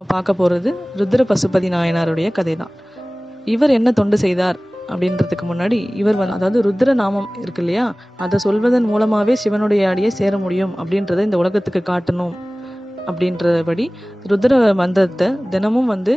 பார்க்க போகிறது ருத்ர பசுபதி நாயனாருடைய கதை தான் இவர் என்ன தொண்டு செய்தார் அப்படின்றதுக்கு முன்னாடி இவர் வந்து அதாவது ருத்ர நாமம் இருக்கு இல்லையா? அதை சொல்வதன் மூலமாகவே சிவனுடைய அடியை சேர முடியும் அப்படின்றத இந்த உலகத்துக்கு காட்டணும் அப்படின்றபடி ருத்ர மந்திரத்தை தினமும் வந்து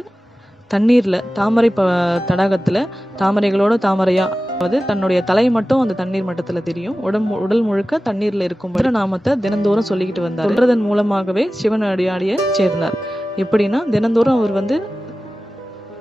தண்ணீரில் தாமரை ப தடாகத்தில் தாமரைகளோட தாமரையா அதாவது தன்னுடைய தலை மட்டும் அந்த தண்ணீர் மட்டத்தில் தெரியும். உடம்பு உடல் முழுக்க தண்ணீரில் இருக்கும் ருத்ர நாமத்தை தினந்தோறும் சொல்லிக்கிட்டு வந்தார். சொல்றதன் மூலமாகவே சிவன் அடியாடிய சேர்ந்தார். எப்படின்னா தினந்தோறும் அவர் வந்து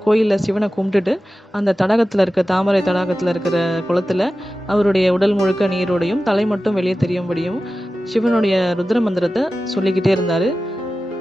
கோயிலில் சிவனை கும்பிட்டுட்டு அந்த தடாகத்தில் இருக்க தாமரை தடாகத்தில் இருக்கிற குளத்தில் அவருடைய உடல் முழுக்க நீரோடையும் தலை மட்டும் வெளியே தெரியும்படியும் சிவனுடைய ருத்ர மந்திரத்தை சொல்லிக்கிட்டே இருந்தார்.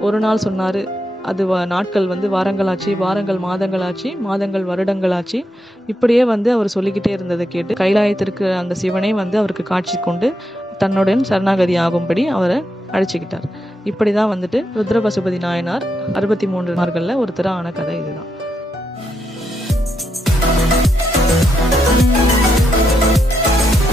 ஒரு நாள் சொன்னார் அது வ- நாட்கள் வந்து வாரங்களாச்சு வாரங்கள் மாதங்களாச்சு மாதங்கள் வருடங்களாச்சு. இப்படியே வந்து அவர் சொல்லிக்கிட்டே இருந்ததை கேட்டு கைலாயத்திற்கு அந்த சிவனே வந்து அவருக்கு காட்சி கொண்டு தன்னுடன் சரணாகதி ஆகும்படி அவரை அழிச்சுக்கிட்டார் இப்படி தான் வந்துட்டு ருத்ர பசுபதி நாயனார் அறுபத்தி மூன்று நாட்களில் ஒருத்தரான கதை இதுதான்.